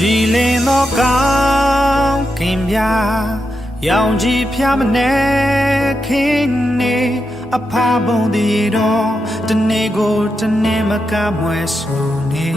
ကြည်လင်သောကောင်းခင်ပြရောင်ကြီးဖျားမနေခင်းနေအဖဘုံတည်တော်တနေ့ကိုတနေ့မကမွဲဆိုနေ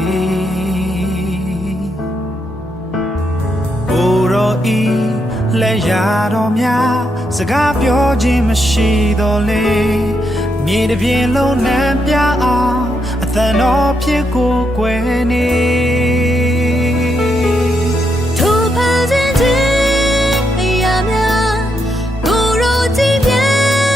အိုရောဤလက်ရတော်များစကားပြောခြင်းမရှိတော့လေမြေတစ်ပြင်လုံးနှံပြအောင်အသံတော်ဖြစ်ကိုကွယ်နေ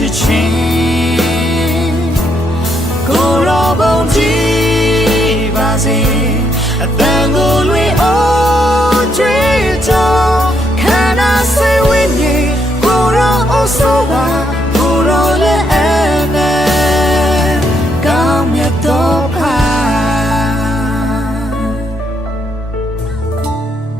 နိုင်မဲ့ချစ်ချင်းကိုယ်တော်ဘုံကြ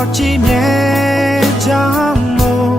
တော်ကြည်မြဲကြောင်းမို့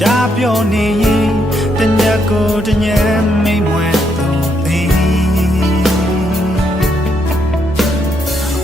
ကြားပြောနေရင်တညက်ကိုတညက်မိမ့်မွဲသူသိ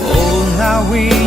အိုငါဝိညာ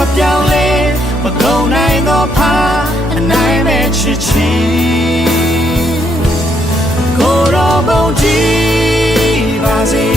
မပြောင်းလဲမကုန်နိုင်သောဖာအနိုင်မဲ့ချစ်ချင်းကိုယ်တော်ဘုံကြည်ပါစေ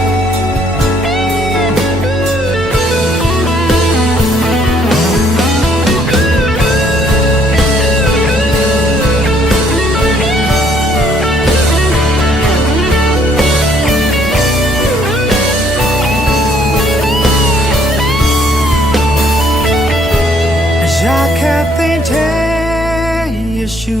ရာခတ်သိမ်းတဲ့ယေရှု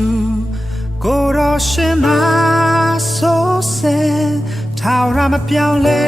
ကိုယ်တော်ရှင်မဆိုဆယ်ထာဝရမပြောင်းလဲ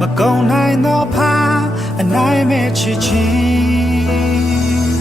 မကုန်နိုင်သောဖာအနိုင်မဲ့ချစ်ချင်း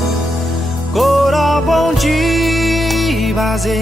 ကိုယ်တော်ဘုံကြည်ပါစေ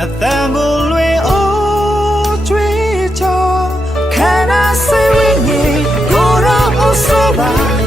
အတန်ကိုလွေအိုးကြွေးကြောခန္ဓာစိတ်ဝိညာဉ်ကိုယ်တော်အဆိုပါ